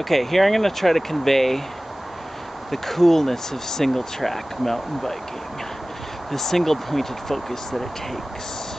Okay, here I'm going to try to convey the coolness of single track mountain biking, the single pointed focus that it takes.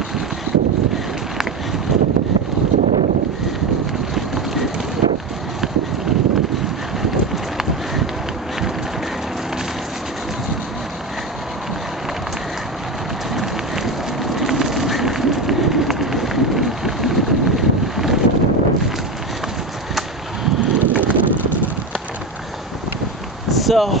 So,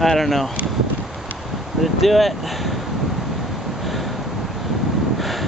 I don't know. To do it,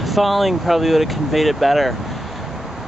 falling probably would have conveyed it better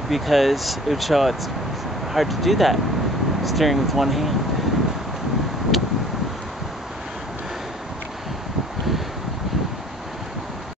because it would show it's hard to do that steering with one hand.